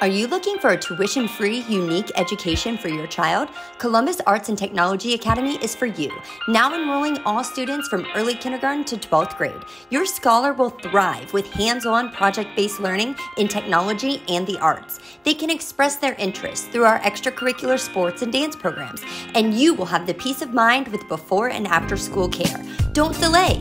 Are you looking for a tuition free, unique education for your child? Columbus Arts and Technology Academy is for you. Now enrolling all students from early kindergarten to 12th grade. Your scholar will thrive with hands on project based learning in technology and the arts. They can express their interests through our extracurricular sports and dance programs, and you will have the peace of mind with before and after school care. Don't delay,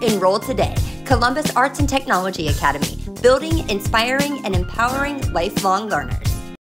enroll today. Columbus Arts and Technology Academy, building, inspiring, and empowering lifelong learners.